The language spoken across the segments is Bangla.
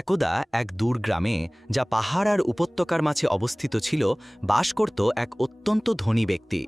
একদা এক দূর গ্রামে যা পাহাড় আর উপত্যকার মাঝে অবস্থিত ছিল, বাস করত এক অত্যন্ত ধনী ব্যক্তি।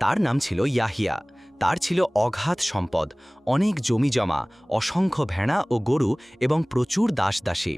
তার নাম ছিল ইয়াহিয়া। তার ছিল অগাধ সম্পদ, অনেক জমিজমা অসংখ্য ভেড়া ও গরু এবং প্রচুর দাসদাসী।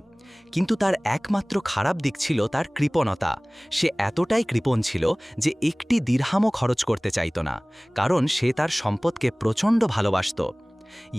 কিন্তু তার একমাত্র খারাপ দিক ছিল তার কৃপণতা। সে এতটাই কৃপণ ছিল যে একটি দীর্হামও খরচ করতে চাইত না, কারণ সে তার সম্পদকে প্রচণ্ড ভালোবাসত।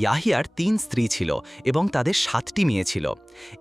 ইয়াহিয়ার তিন স্ত্রী ছিল এবং তাদের সাতটি মেয়ে ছিল।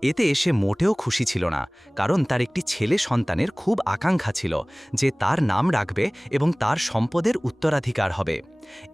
এতে সে মোটেও খুশি ছিল না, কারণ তার একটি ছেলে সন্তানের খুব আকাঙ্ক্ষা ছিল যে তার নাম রাখবে এবং তার সম্পদের উত্তরাধিকার হবে।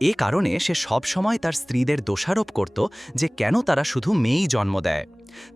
এ কারণে সে সবসময় তার স্ত্রীদের দোষারোপ করত যে কেন তারা শুধু মেয়েই জন্ম দেয়।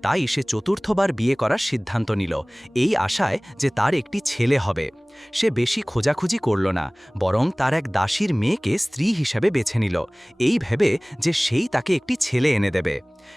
তাই সে চতুর্থবার বিয়ে করার সিদ্ধান্ত নিল। এই আশায় যে তার একটি ছেলে হবে। সে বেশি খোঁজাখুঁজি করল না, বরং তার এক দাসীর মেয়েকে স্ত্রী হিসেবে বেছে নিল। এই ভেবে যে সেই তাকে একটি ছেলে এনে দেবে।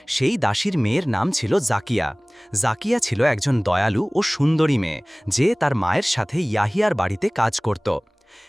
সেই দাসীর মেয়ের নাম ছিল জাকিয়া। জাকিয়া ছিল একজন দয়ালু ও সুন্দরী মেয়ে, যে তার মায়ের সাথে ইয়াহিয়ার বাড়িতে কাজ করত।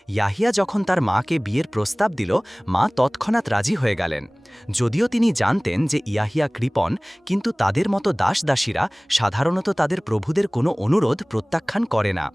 ইয়াহিয়া যখন তার মাকে বিয়ের প্রস্তাব দিল, মা তৎক্ষণাৎ রাজি হয়ে গেলেন। যদিও তিনি জানতেন যে ইয়াহিয়া কৃপন কিন্তু তাদের মতো দাস দাসীরা সাধারণত তাদের প্রভুদের কোনো অনুরোধ প্রত্যাখ্যান করে না।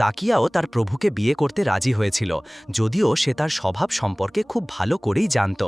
জাকিয়াও তার প্রভুকে বিয়ে করতে রাজি হয়েছিল, যদিও সে তার স্বভাব সম্পর্কে খুব ভালো করেই জানত।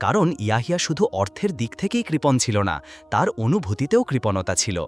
কারণ ইয়াহিয়া শুধু অর্থের দিক থেকেই কৃপণ ছিল না, তার অনুভূতিতেও কৃপণতা ছিল।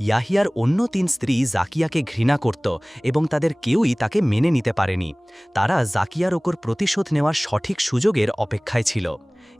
ইয়াহিয়ার অন্য তিন স্ত্রী জাকিয়াকে ঘৃণা করত এবং তাদের কেউই তাকে মেনে নিতে পারেনি। তারা জাকিয়ার ওপর প্রতিশোধ নেওয়ার সঠিক সুযোগের অপেক্ষায় ছিল।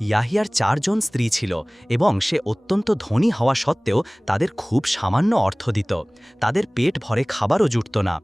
ইয়াহিয়ার চারজন স্ত্রী ছিল এবং সে অত্যন্ত ধনী হওয়া সত্ত্বেও তাদের খুব সামান্য অর্থ দিত। তাদের পেট ভরে খাবারও জুটত না।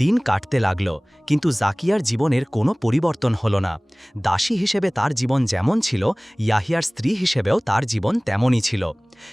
দিন কাটতে লাগল, কিন্তু জাকিয়ার জীবনের কোনো পরিবর্তন হল না। দাসী হিসেবে তার জীবন যেমন ছিল, ইয়াহিয়ার স্ত্রী হিসেবেও তার জীবন তেমনই ছিল।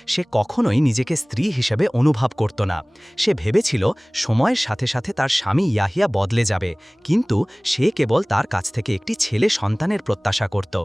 সে কখনোই নিজেকে স্ত্রী হিসেবে অনুভব করত না। সে ভেবেছিল, সময়ের সাথে সাথে তার স্বামী ইয়াহিয়া বদলে যাবে, কিন্তু সে কেবল তার কাছ থেকে একটি ছেলে সন্তানের প্রত্যাশা করত।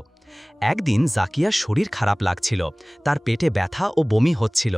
একদিন জাকিয়ার শরীর খারাপ লাগছিল, তার পেটে ব্যথা ও বমি হচ্ছিল।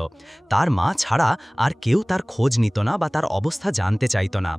তার মা ছাড়া আর কেউ তার খোঁজ নিত না বা তার অবস্থা জানতে চাইত না।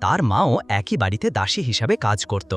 তার মাও একই বাড়িতে দাসী হিসাবে কাজ করত।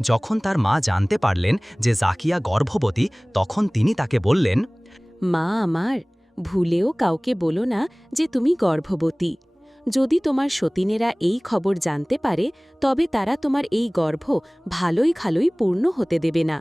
যখন তার মা জানতে পারলেন যে জাকিয়া গর্ভবতী, তখন তিনি তাকে বললেন, মা আমার, ভুলেও কাউকে বলো না যে তুমি গর্ভবতী। যদি তোমার সতীনেরা এই খবর জানতে পারে, তবে তারা তোমার এই গর্ভ ভালোই খালোই পূর্ণ হতে দেবে না।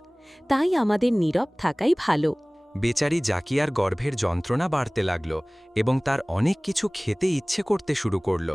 তাই আমাদের নীরব থাকাই ভালো। বেচারি জাকিয়ার গর্ভের যন্ত্রণা বাড়তে লাগল এবং তার অনেক কিছু খেতে ইচ্ছে করতে শুরু করল।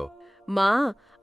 মা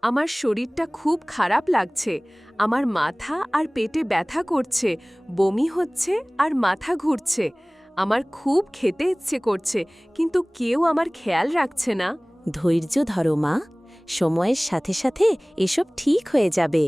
আমার শরীরটা খুব খারাপ লাগছে। আমার মাথা আর পেটে ব্যথা করছে বমি হচ্ছে আর মাথা ঘুরছে। আমার খুব খেতে ইচ্ছে করছে কিন্তু কেউ আমার খেয়াল রাখছে না। ধৈর্য ধরো মা সময়ের সাথে সাথে এসব ঠিক হয়ে যাবে।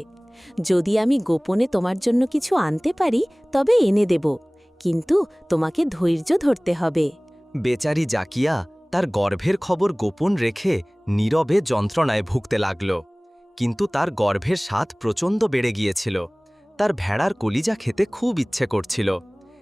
যদি আমি গোপনে তোমার জন্য কিছু আনতে পারি, তবে এনে দেব। কিন্তু তোমাকে ধৈর্য ধরতে হবে। বেচারি জাকিয়া তার গর্ভের খবর গোপন রেখে নীরবে যন্ত্রণায় ভুগতে লাগল। কিন্তু তার গর্ভের স্বাদ প্রচণ্ড বেড়ে গিয়েছিল। তার ভেড়ার কলিজা খেতে খুব ইচ্ছে করছিল।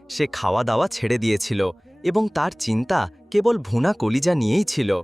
সে খাওয়া দাওয়া ছেড়ে দিয়েছিল এবং তার চিন্তা কেবল ভুনা কলিজা নিয়েই ছিল।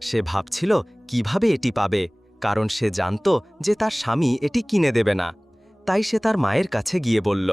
সে ভাবছিল, কীভাবে এটি পাবে? কারণ সে জানত যে তার স্বামী এটি কিনে দেবে না। তাই সে তার মায়ের কাছে গিয়ে বলল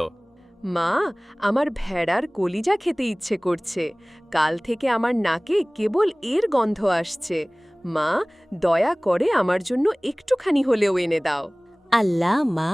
মা আমার ভেড়ার কলিজা খেতে ইচ্ছে করছে। কাল থেকে আমার নাকে কেবল এর গন্ধ আসছে। মা দয়া করে আমার জন্য একটুখানি হলেও এনে দাও। আল্লাহ মা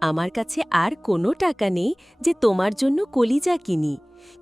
আমার কাছে আর কোনো টাকা নেই যে তোমার জন্য কলিজা কিনি।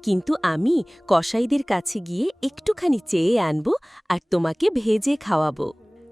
কিন্তু আমি কসাইদের কাছে গিয়ে একটুখানি চেয়ে আনব আর তোমাকে ভেজে খাওয়াবো।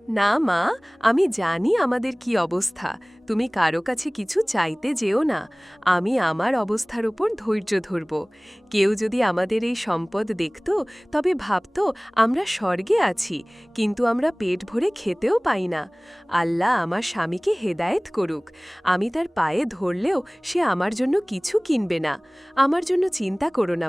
না, মা, আমি জানি আমাদের কি অবস্থা। তুমি কারও কাছে কিছু চাইতে যেও না। আমি আমার অবস্থার উপর ধৈর্য ধরব। কেউ যদি আমাদের এই সম্পদ দেখত, তবে ভাবত, আমরা স্বর্গে আছি, কিন্তু আমরা পেট ভরে খেতেও পাই না। আল্লাহ আমার স্বামীকে হেদায়েত করুক। আমি তার পায়ে ধরলেও সে আমার জন্য কিছু কিনবে না। আমার জন্য চিন্তা করো না,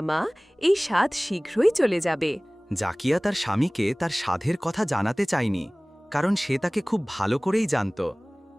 মা, এই স্বাদ শীঘ্রই চলে যাবে। জাকিয়া তার স্বামীকে তার সাধের কথা জানাতে চায়নি। কারণ সে তাকে খুব ভালো করেই জানত।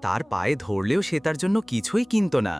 তার পায়ে ধরলেও সে তার জন্য কিছুই কিনত না।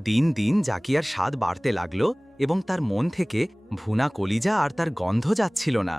দিন দিন জাকিয়ার স্বাদ বাড়তে লাগল এবং তার মন থেকে ভুনা কলিজা আর তার গন্ধ যাচ্ছিল না।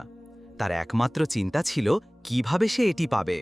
তার একমাত্র চিন্তা ছিল, কীভাবে সে এটি পাবে?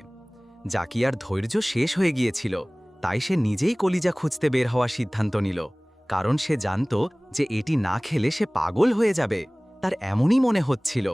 জাকিয়ার ধৈর্য শেষ হয়ে গিয়েছিল, তাই সে নিজেই কলিজা খুঁজতে বের হওয়ার সিদ্ধান্ত নিল। কারণ সে জানত যে এটি না খেলে সে পাগল হয়ে যাবে, তার এমনই মনে হচ্ছিল।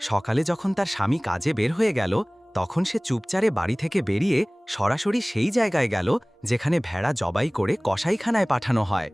সকালে যখন তার স্বামী কাজে বের হয়ে গেল তখন সে চুপচারে বাড়ি থেকে বেরিয়ে সরাসরি সেই জায়গায় গেল যেখানে ভেড়া জবাই করে কসাইখানায় পাঠানো হয়।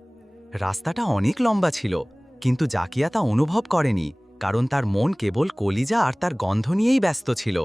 রাস্তাটা অনেক লম্বা ছিল কিন্তু জাকিয়া তা অনুভব করেনি কারণ তার মন কেবল কলিজা আর তার গন্ধ নিয়েই ব্যস্ত ছিল।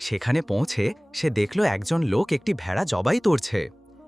সেখানে পৌঁছে সে দেখল একজন লোক একটি ভেড়া জবাই করছে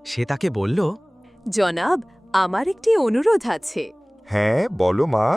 সে তাকে বলল জনাব আমার একটি অনুরোধ আছে। হ্যাঁ বলো মা।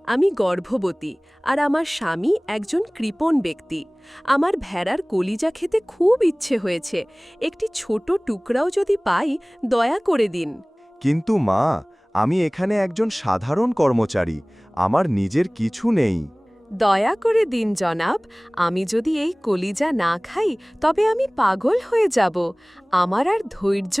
আমি গর্ভবতী আর আমার স্বামী একজন কৃপণ ব্যক্তি। আমার ভেড়ার কলিজা খেতে খুব ইচ্ছে হয়েছে। একটি ছোট টুকরাও যদি পাই দয়া করে দিন। কিন্তু মা আমি এখানে একজন সাধারণ কর্মচারী। আমার নিজের কিছু নেই। দয়া করে দিন জনাব। আমি যদি এই কলিজা না খাই তবে আমি পাগল হয়ে যাব। আমার আর ধৈর্য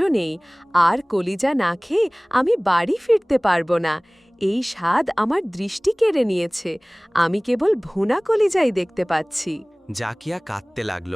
নেই। আর কলিজা না খেয়ে আমি বাড়ি ফিরতে পারব না। এই স্বাদ আমার দৃষ্টি কেড়ে নিয়েছে। আমি কেবল ভুনা কলিজাই দেখতে পাচ্ছি। জাকিয়া কাঁদতে লাগল।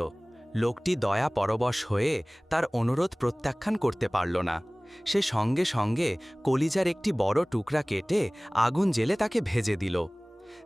লোকটি দয়া পরবশ হয়ে তার অনুরোধ প্রত্যাখ্যান করতে পারল না। সে সঙ্গে সঙ্গে কলিজার একটি বড় টুকরা কেটে আগুন জেলে তাকে ভেজে দিল।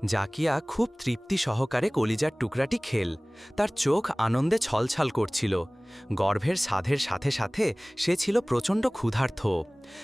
জাকিয়া খুব তৃপ্তি সহকারে কলিজার টুকরাটি খেল। তার চোখ আনন্দে ছলছল করছিল। গর্ভের সাধের সাথে সাথে সে ছিল প্রচণ্ড ক্ষুধার্থ।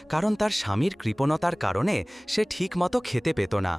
কারণ তার স্বামীর কৃপণতার কারণে সে ঠিকমতো খেতে পেত না।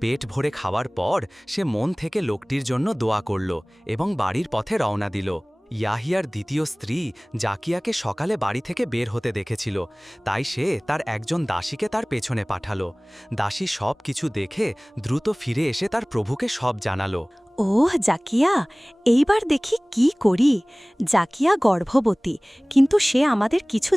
পেট ভরে খাওয়ার পর সে মন থেকে লোকটির জন্য দোয়া করল এবং বাড়ির পথে রওনা দিল। ইয়াহিয়ার দ্বিতীয় স্ত্রী জাকিয়াকে সকালে বাড়ি থেকে বের হতে দেখেছিল। তাই সে তার একজন দাসীকে তার পেছনে পাঠালো। দাসী সব কিছু দেখে দ্রুত ফিরে এসে তার প্রভুকে সব জানালো। ওহ জাকিয়া, এইবার দেখি কি করি। জাকিয়া গর্ভবতী, কিন্তু সে আমাদের কিছু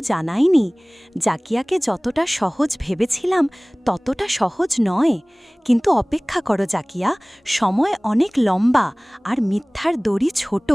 জানায়নি। জাকিয়াকে যতটা সহজ ভেবেছিলাম, ততটা সহজ নয়। কিন্তু অপেক্ষা করো জাকিয়া, সময় অনেক লম্বা আর মিথ্যার দড়ি ছোট।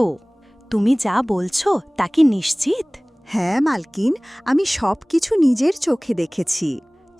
তুমি যা বলছো তা কি নিশ্চিত? হ্যাঁ মালকিন আমি সব কিছু নিজের চোখে দেখেছি।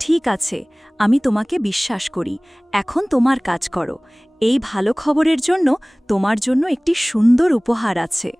ঠিক আছে আমি তোমাকে বিশ্বাস করি এখন তোমার কাজ করো। এই ভালো খবরের জন্য তোমার জন্য একটি সুন্দর উপহার আছে।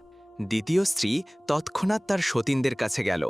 দ্বিতীয় স্ত্রী তৎক্ষণাৎ তার সতীনদের কাছে গেল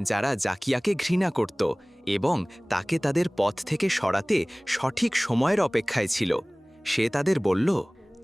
যারা জাকিয়াকে ঘৃণা করত এবং তাকে তাদের পথ থেকে সরাতে সঠিক সময়ের অপেক্ষায় ছিল। সে তাদের বলল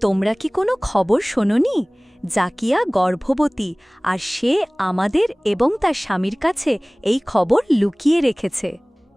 তোমরা কি কোনো খবর শোনোনি? জাকিয়া গর্ভবতী, আর সে আমাদের এবং তার স্বামীর কাছে এই খবর লুকিয়ে রেখেছে।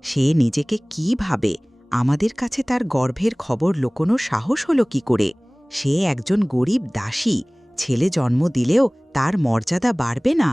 সে নিজেকে কি ভাবে? আমাদের কাছে তার গর্ভের খবর লোকোনো সাহস হলো কি করে? সে একজন গরিব দাসী, ছেলে জন্ম দিলেও তার মর্যাদা বাড়বে না।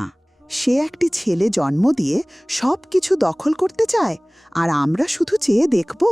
সে একটি ছেলে জন্ম দিয়ে সব কিছু দখল করতে চায়, আর আমরা শুধু চেয়ে দেখব?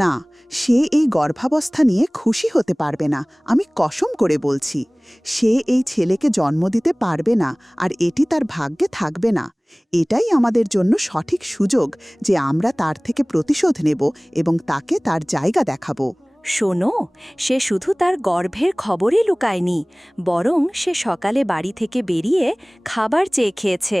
না, সে এই গর্ভাবস্থা নিয়ে খুশি হতে পারবে না, আমি কসম করে বলছি। সে এই ছেলেকে জন্ম দিতে পারবে না, আর এটি তার ভাগ্যে থাকবে না। এটাই আমাদের জন্য সঠিক সুযোগ যে আমরা তার থেকে প্রতিশোধ নেব এবং তাকে তার জায়গা দেখাবো। শোনো সে শুধু তার গর্ভের খবরই লুকায়নি বরং সে সকালে বাড়ি থেকে বেরিয়ে খাবার চেয়ে খেয়েছে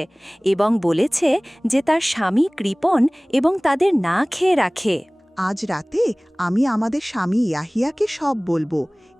এবং বলেছে যে তার স্বামী কৃপণ এবং তাদের না খেয়ে রাখে। আজ রাতে আমি আমাদের স্বামী ইয়াহিয়াকে সব বলব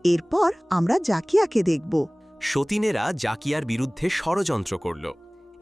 এরপর আমরা জাকিয়াকে দেখব। সতীনেরা জাকিয়ার বিরুদ্ধে ষড়যন্ত্র করল।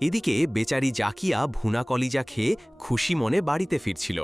এদিকে বেচারি জাকিয়া ভুনা কলিজা খেয়ে খুশি মনে বাড়িতে ফিরছিল।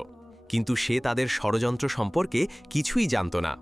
কিন্তু সে তাদের ষড়যন্ত্র সম্পর্কে কিছুই জানত না।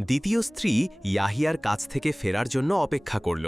দ্বিতীয় স্ত্রী ইয়াহিয়ার কাছ থেকে ফেরার জন্য অপেক্ষা করল।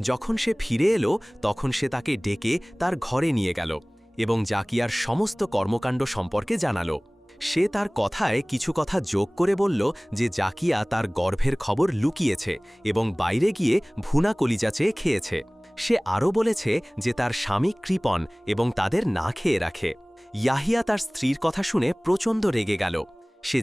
যখন সে ফিরে এলো, তখন সে তাকে ডেকে তার ঘরে নিয়ে গেল এবং জাকিয়ার সমস্ত কর্মকাণ্ড সম্পর্কে জানালো। সে তার কথায় কিছু কথা যোগ করে বলল যে জাকিয়া তার গর্ভের খবর লুকিয়েছে এবং বাইরে গিয়ে ভুনা কলিজা চেয়ে খেয়েছে। সে আরও বলেছে যে তার স্বামী কৃপণ এবং তাদের না খেয়ে রাখে। ইয়াহিয়া তার স্ত্রীর কথা শুনে প্রচণ্ড রেগে গেল। সে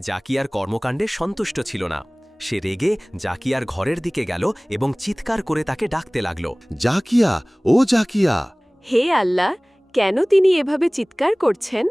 জাকিয়ার কর্মকাণ্ডে সন্তুষ্ট ছিল না। সে রেগে জাকিয়ার ঘরের দিকে গেল এবং চিৎকার করে তাকে ডাকতে লাগল জাকিয়া ও জাকিয়া! হে আল্লাহ কেন তিনি এভাবে চিৎকার করছেন?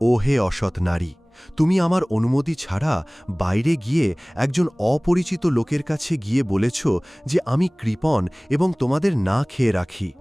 ও হে অসৎ নারী তুমি আমার অনুমতি ছাড়া বাইরে গিয়ে একজন অপরিচিত লোকের কাছে গিয়ে বলেছ যে আমি কৃপণ এবং তোমাদের না খেয়ে রাখি।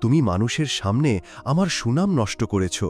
তুমি মানুষের সামনে আমার সুনাম নষ্ট করেছ।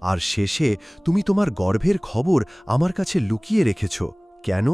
আর শেষে তুমি তোমার গর্ভের খবর আমার কাছে লুকিয়ে রেখেছ। কেন?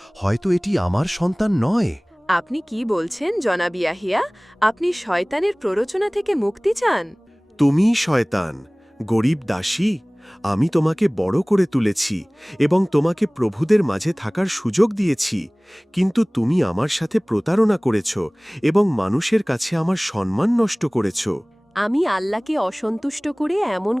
হয়তো এটি আমার সন্তান নয়। আপনি কি বলছেন জনাব ইয়াহিয়া? আপনি শয়তানের প্ররোচনা থেকে মুক্তি চান? তুমি শয়তান গরিব দাসী আমি তোমাকে বড় করে তুলেছি এবং তোমাকে প্রভুদের মাঝে থাকার সুযোগ দিয়েছি কিন্তু তুমি আমার সাথে প্রতারণা করেছ এবং মানুষের কাছে আমার সম্মান নষ্ট করেছ। আমি আল্লাহকে অসন্তুষ্ট করে এমন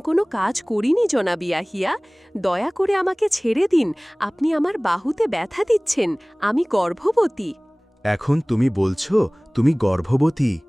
কোনো কাজ করিনি জনাব ইয়াহিয়া। দয়া করে আমাকে ছেড়ে দিন। আপনি আমার বাহুতে ব্যথা দিচ্ছেন। আমি গর্ভবতী। এখন তুমি বলছ তুমি গর্ভবতী।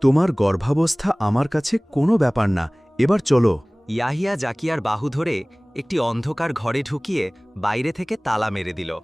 তোমার গর্ভাবস্থা আমার কাছে কোনো ব্যাপার না। এবার চলো। ইয়াহিয়া জাকিয়ার বাহু ধরে একটি অন্ধকার ঘরে ঢুকিয়ে বাইরে থেকে তালা মেরে দিল।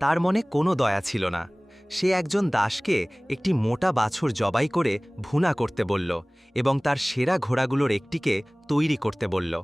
তার মনে কোনো দয়া ছিল না। সে একজন দাসকে একটি মোটা বাছুর জবাই করে ভুনা করতে বলল এবং তার সেরা ঘোড়াগুলোর একটিকে তৈরি করতে বলল।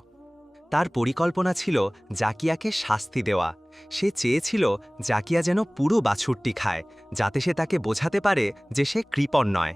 তার পরিকল্পনা ছিল জাকিয়াকে শাস্তি দেওয়া। সে চেয়েছিল জাকিয়া যেন পুরো বাছুরটি খায়, যাতে সে তাকে বোঝাতে পারে যে সে কৃপণ নয়।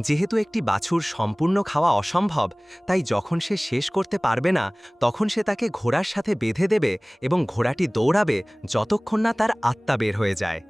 যেহেতু একটি বাছুর সম্পূর্ণ খাওয়া অসম্ভব, তাই যখন সে শেষ করতে পারবে না, তখন সে তাকে ঘোড়ার সাথে বেঁধে দেবে এবং ঘোড়াটি দৌড়াবে যতক্ষণ না তার আত্মা বের হয়ে যায়।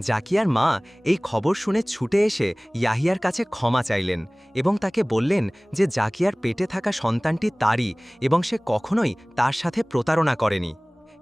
জাকিয়ার মা এই খবর শুনে ছুটে এসে ইয়াহিয়ার কাছে ক্ষমা চাইলেন এবং তাকে বললেন যে জাকিয়ার পেটে থাকা সন্তানটি তারই এবং সে কখনোই তার সাথে প্রতারণা করেনি।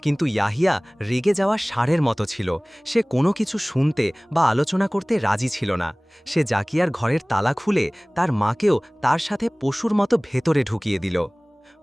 কিন্তু ইয়াহিয়া রেগে যাওয়া ষাঁড়ের মতো ছিল। সে কোনো কিছু শুনতে বা আলোচনা করতে রাজি ছিল না। সে জাকিয়ার ঘরের তালা খুলে তার মাকেও তার সাথে পশুর মতো ভেতরে ঢুকিয়ে দিল।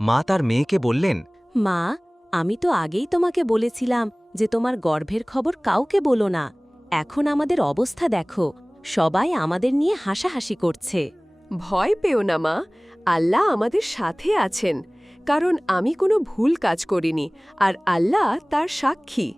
মা তার মেয়েকে বললেন, মা, আমি তো আগেই তোমাকে বলেছিলাম যে তোমার গর্ভের খবর কাউকে বলো না। এখন আমাদের অবস্থা দেখো। সবাই আমাদের নিয়ে হাসাহাসি করছে। ভয় পেও না মা। আল্লাহ আমাদের সাথে আছেন। কারণ আমি কোনো ভুল কাজ করিনি আর আল্লাহ তার সাক্ষী।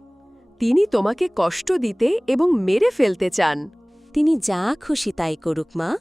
তিনি তোমাকে কষ্ট দিতে এবং মেরে ফেলতে চান। তিনি যা খুশি তাই করুক মা।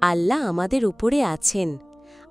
আল্লাহ আমাদের উপরে আছেন।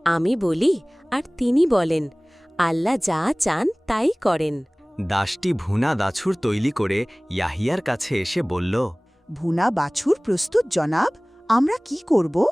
আমি বলি আর তিনি বলেন। আল্লাহ যা চান তাই করেন। দাসটি ভুনা দাছুর তৈলি করে ইয়াহিয়ার কাছে এসে বলল ভুনা বাছুর প্রস্তুত জনাব আমরা কি করব?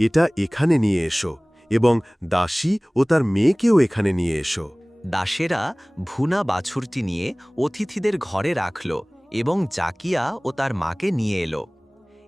এটা এখানে নিয়ে এসো এবং দাসী ও তার মেয়েকেও এখানে নিয়ে এসো। দাসেরা ভুনা বাছুরটি নিয়ে অতিথিদের ঘরে রাখল এবং জাকিয়া ও তার মাকে নিয়ে এলো।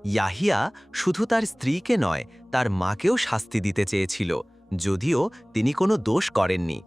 ইয়াহিয়া শুধু তার স্ত্রীকে নয় তার মাকেও শাস্তি দিতে চেয়েছিল যদিও তিনি কোনো দোষ করেননি।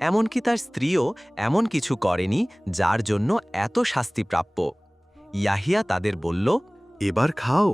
এমনকি তার স্ত্রীও এমন কিছু করেনি যার জন্য এত শাস্তি প্রাপ্য। ইয়াহিয়া তাদের বলল এবার খাও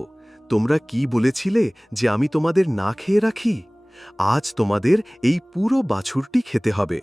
তোমরা কি বলেছিলে যে আমি তোমাদের না খেয়ে রাখি? আজ তোমাদের এই পুরো বাছুরটি খেতে হবে।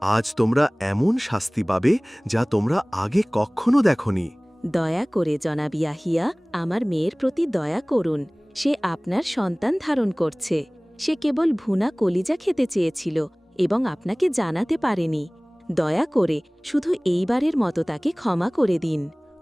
আজ তোমরা এমন শাস্তি পাবে যা তোমরা আগে কখনো দেখনি। দয়া করে জনাব ইয়াহিয়া আমার মেয়ের প্রতি দয়া করুন। সে আপনার সন্তান ধারণ করছে। সে কেবল ভুনা কলিজা খেতে চেয়েছিল। এবং আপনাকে জানাতে পারেনি। দয়া করে শুধু এইবারের মতো তাকে ক্ষমা করে দিন।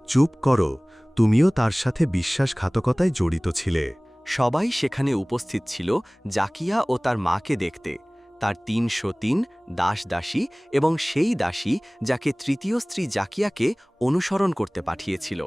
চুপ করো তুমিও তার সাথে বিশ্বাসঘাতকতায় জড়িত ছিলে। সবাই সেখানে উপস্থিত ছিল জাকিয়া ও তার মাকে দেখতে। তার তিনশো তিন দাস দাসী এবং সেই দাসী যাকে তৃতীয় স্ত্রী জাকিয়াকে অনুসরণ করতে পাঠিয়েছিল।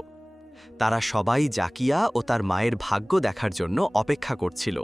তারা সবাই জাকিয়া ও তার মায়ের ভাগ্য দেখার জন্য অপেক্ষা করছিল।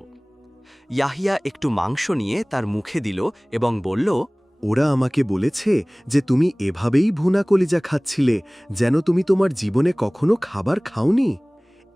ইয়াহিয়া একটু মাংস নিয়ে তার মুখে দিল এবং বলল ওরা আমাকে বলেছে যে তুমি এভাবেই ভুনা কলিজা খাচ্ছিলে যেন তুমি তোমার জীবনে কখনো খাবার খাওনি।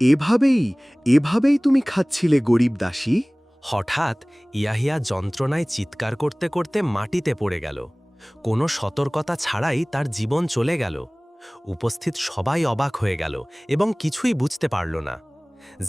এভাবেই এভাবেই তুমি খাচ্ছিলে গরিব দাসী। হঠাৎ ইয়াহিয়া যন্ত্রণায় চিৎকার করতে করতে মাটিতে পড়ে গেল। কোনো সতর্কতা ছাড়াই তার জীবন চলে গেল। উপস্থিত সবাই অবাক হয়ে গেল এবং কিছুই বুঝতে পারল না।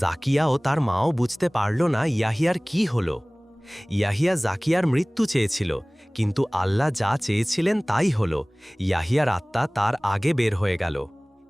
জাকিয়া ও তার মাও বুঝতে পারল না ইয়াহিয়ার কি হল। ইয়াহিয়া জাকিয়ার মৃত্যু চেয়েছিল, কিন্তু আল্লাহ যা চেয়েছিলেন তাই হল। ইয়াহিয়ার আত্মা তার আগে বের হয়ে গেল।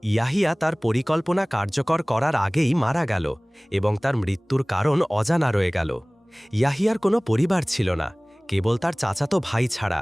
ইয়াহিয়া তার পরিকল্পনা কার্যকর করার আগেই মারা গেল এবং তার মৃত্যুর কারণ অজানা রয়ে গেল। ইয়াহিয়ার কোনো পরিবার ছিল না, কেবল তার চাচাতো ভাই ছাড়া।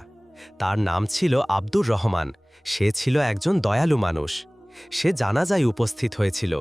তার নাম ছিল আব্দুর রহমান, সে ছিল একজন দয়ালু মানুষ। সে জানাজায় উপস্থিত হয়েছিল।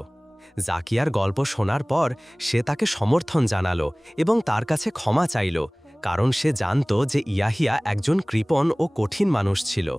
জাকিয়ার গল্প শোনার পর সে তাকে সমর্থন জানালো এবং তার কাছে ক্ষমা চাইল, কারণ সে জানত যে ইয়াহিয়া একজন কৃপণ ও কঠিন মানুষ ছিল।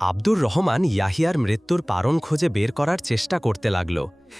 আব্দুর রহমান ইয়াহিয়ার মৃত্যুর পারণ খুঁজে বের করার চেষ্টা করতে লাগল।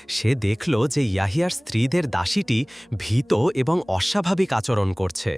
সে দেখল যে ইয়াহিয়ার স্ত্রীদের দাসীটি ভীত এবং অস্বাভাবিক আচরণ করছে।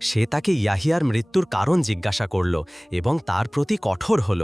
সে তাকে ইয়াহিয়ার মৃত্যুর কারণ জিজ্ঞাসা করল এবং তার প্রতি কঠোর হল।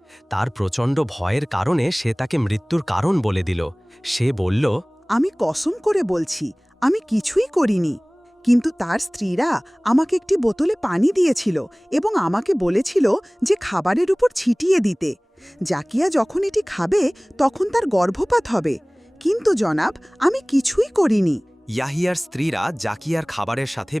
তার প্রচণ্ড ভয়ের কারণে সে তাকে মৃত্যুর কারণ বলে দিল। সে বলল আমি কসম করে বলছি, আমি কিছুই করিনি। কিন্তু তার স্ত্রীরা আমাকে একটি বোতলে পানি দিয়েছিল এবং আমাকে বলেছিল যে খাবারের উপর ছিটিয়ে দিতে। জাকিয়া যখন এটি খাবে, তখন তার গর্ভপাত হবে। কিন্তু জনাব, আমি কিছুই করিনি। ইয়াহিয়ার স্ত্রীরা জাকিয়ার খাবারের সাথে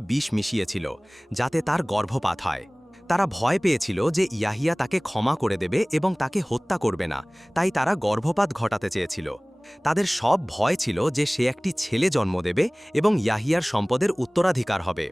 বিষ মিশিয়েছিল, যাতে তার গর্ভপাত হয়। তারা ভয় পেয়েছিল যে ইয়াহিয়া তাকে ক্ষমা করে দেবে এবং তাকে হত্যা করবে না, তাই তারা গর্ভপাত ঘটাতে চেয়েছিল। তাদের সব ভয় ছিল যে সে একটি ছেলে জন্ম দেবে এবং ইয়াহিয়ার সম্পদের উত্তরাধিকার হবে।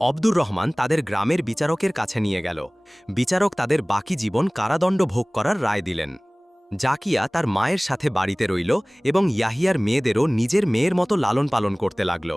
অবদুর রহমান তাদের গ্রামের বিচারকের কাছে নিয়ে গেল। বিচারক তাদের বাকি জীবন কারাদণ্ড ভোগ করার রায় দিলেন। জাকিয়া তার মায়ের সাথে বাড়িতে রইল এবং ইয়াহিয়ার মেয়েদেরও নিজের মেয়ের মতো লালন পালন করতে লাগল।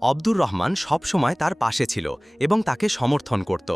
অবদুর রহমান সবসময় তার পাশে ছিল এবং তাকে সমর্থন করত।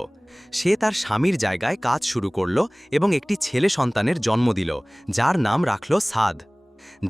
সে তার স্বামীর জায়গায় কাজ শুরু করল এবং একটি ছেলে সন্তানের জন্ম দিল, যার নাম রাখল সাদ।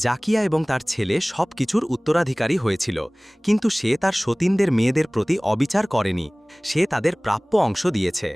জাকিয়া এবং তার ছেলে সব কিছুর উত্তরাধিকারী হয়েছিল, কিন্তু সে তার সতীনদের মেয়েদের প্রতি অবিচার করেনি। সে তাদের প্রাপ্য অংশ দিয়েছে।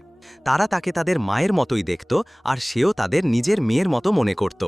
তারা তাকে তাদের মায়ের মতোই দেখত আর সেও তাদের নিজের মেয়ের মতো মনে করত।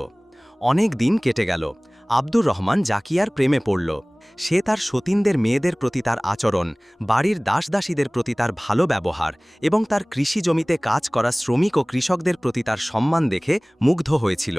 অনেক দিন কেটে গেল। আব্দুর রহমান জাকিয়ার প্রেমে পড়ল। সে তার সতীনদের মেয়েদের প্রতি তার আচরণ, বাড়ির দাসদাসীদের প্রতি তার ভালো ব্যবহার এবং তার কৃষি জমিতে কাজ করা শ্রমিক ও কৃষকদের প্রতি তার সম্মান দেখে মুগ্ধ হয়েছিল।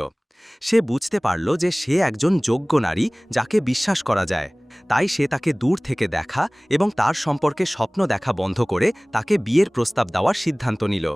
সে বুঝতে পারল যে সে একজন যোগ্য নারী যাকে বিশ্বাস করা যায়। তাই সে তাকে দূর থেকে দেখা এবং তার সম্পর্কে স্বপ্ন দেখা বন্ধ করে তাকে বিয়ের প্রস্তাব দেওয়ার সিদ্ধান্ত নিল।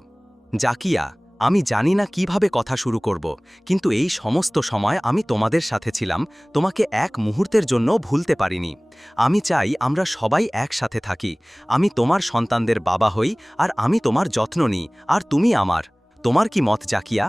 জাকিয়া, আমি জানি না কীভাবে কথা শুরু করব, কিন্তু এই সমস্ত সময় আমি তোমাদের সাথে ছিলাম, তোমাকে এক মুহূর্তের জন্য ভুলতে পারিনি। আমি চাই আমরা সবাই একসাথে থাকি, আমি তোমার সন্তানদের বাবা হই আর আমি তোমার যত্ন নিই, আর তুমি আমার। তোমার কি মত, জাকিয়া?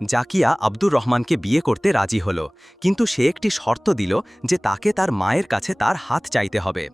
জাকিয়া আব্দুর রহমানকে বিয়ে করতে রাজি হল, কিন্তু সে একটি শর্ত দিল যে তাকে তার মায়ের কাছে তার হাত চাইতে হবে।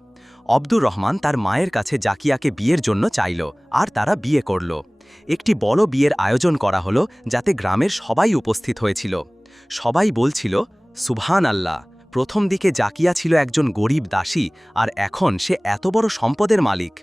আব্দুর রহমান তার মায়ের কাছে জাকিয়াকে বিয়ের জন্য চাইল, আর তারা বিয়ে করল। একটি বড় বিয়ের আয়োজন করা হলো, যাতে গ্রামের সবাই উপস্থিত হয়েছিল। সবাই বলছিল সুবহান আল্লাহ প্রথম দিকে জাকিয়া ছিল একজন গরিব দাসী, আর এখন সে এত বড় সম্পদের মালিক।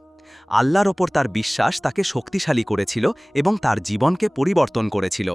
আল্লাহর ওপর তার বিশ্বাস তাকে শক্তিশালী করেছিল এবং তার জীবনকে পরিবর্তন করেছিল।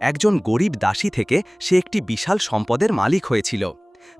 একজন গরিব দাসী থেকে সে একটি বিশাল সম্পদের মালিক হয়েছিল।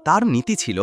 তার নীতি ছিল,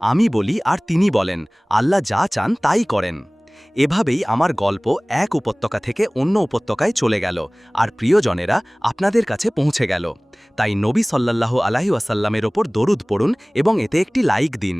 আমি বলি আর তিনি বলেন, আল্লাহ যা চান তাই করেন। এভাবেই আমার গল্প এক উপত্যকা থেকে অন্য উপত্যকায় চলে গেল, আর প্রিয়জনেরা আপনাদের কাছে পৌঁছে গেল। তাই নবী সাল্লাল্লাহু আলাহি ওয়াসাল্লামের ওপর দরুদ পড়ুন এবং এতে একটি লাইক দিন।